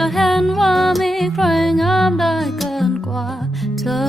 จะเห็นว่ามีใครงามได้เกินกว่าเธอ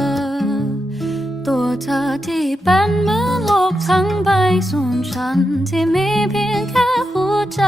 ตัวเธอที่เป็นเหมือนโลกทั้งใบส่วนฉันที่มีเพียงแค่หัวใจ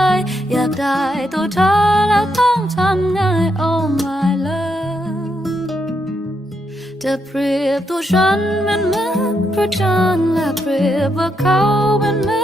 อยากได้ตัวเธอแล้วต้องทำไง Oh my love จะเปรียบตัวฉันเป็นเหมือนพระจันทร์และเปรียบว่าเขาเป็นเหมือน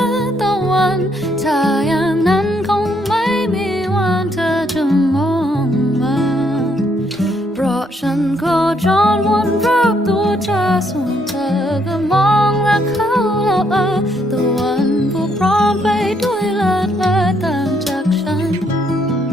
ฉันก็จอนวนรอบตัวเธอส่วนเธอก็มองและเขาแล้วเออตะวันผู้พร้อมไปด้วยเลิศเลอต่างจากฉัน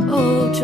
โอ้ใจ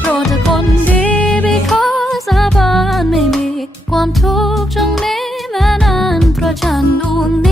โปรดจะคนดีไม่ขอสาบานไม่มี ความทุกข์จงนี้แม้นานเพราะฉันดวงนี้